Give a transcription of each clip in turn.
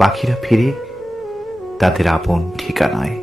পাখিরা ফিরে তাদের আপন ঠিকানায়।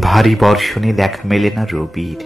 ভারী বর্ষণে দেখা মেলে না রবির।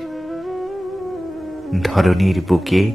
ধরনীর বুকে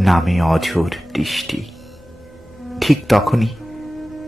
নামে অঝোর বৃষ্টি ঠিক তখনই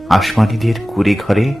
আসমানিদের কুড়ে ঘরে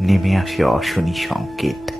নেমে আসে অশনি সংকেত।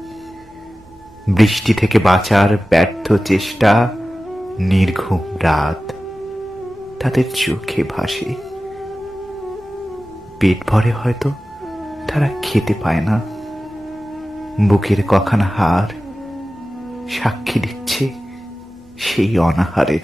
বৃষ্টি থেকে বাঁচার ব্যর্থ চেষ্টা, নির্ঘুম রাত তাদের চোখে ভাসে। পেট ভরে হয়তো তারা খেতে পায় না। বুকের কখানা হার সাক্ষী দিচ্ছে সেই অনাহারের।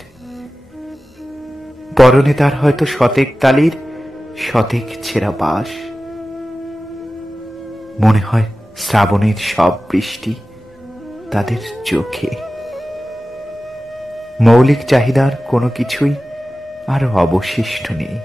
পরনে তার হয়তো শতেক তালির, শতেক ছেঁড়া বাস মনে হয় শ্রাবণের সব বৃষ্টি তাদের চোখে। মৌলিক চাহিদার কোনো কিছুই আর অবশিষ্ট নেই।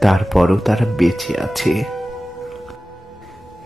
তারপরও তারা বেঁচে আছে।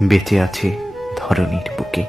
বেঁচে আছে ধরনীর বুকে।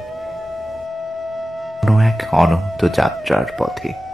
কোনো এক অনন্ত যাত্রার পথে।